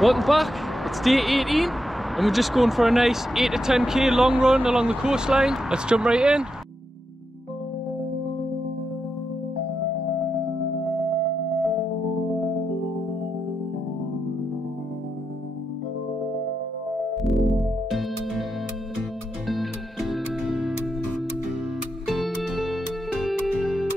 Welcome back, it's day 18 and we're just going for a nice 8 to 10k long run along the coastline. Let's jump right in.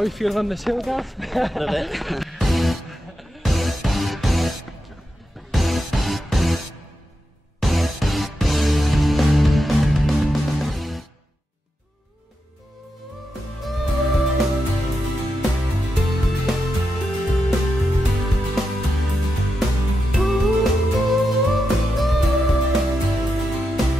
how you feeling on this hill, guys? Love bit.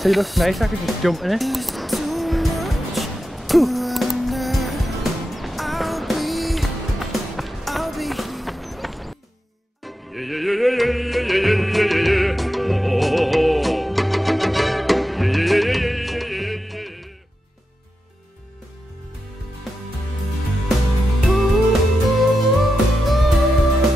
See, it looks nice, I could just jump in it.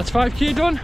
That's 5k done.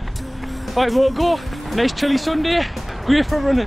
Five more to go. Nice chilly Sunday. Great for running.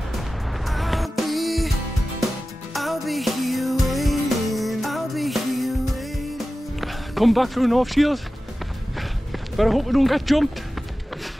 I'll be, I'll be here waiting. I'll be here waiting. Come back through North Shields. But I hope we don't get jumped.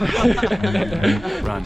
Run.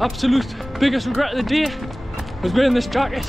Absolute biggest regret of the day was wearing this jacket.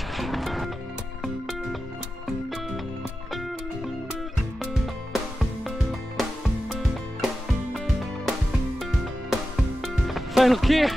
Final K,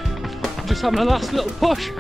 just having a last little push,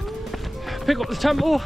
pick up the tempo.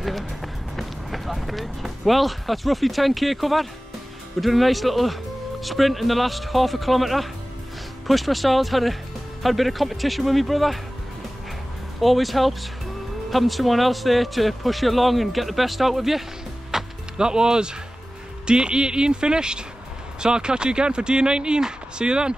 Well, that's roughly 10k covered. We're doing a nice little sprint in the last half a kilometre. Pushed ourselves, had a, had a bit of competition with my brother. Always helps having someone else there to push you along and get the best out of you. That was day 18 finished. So I'll catch you again for day 19. See you then.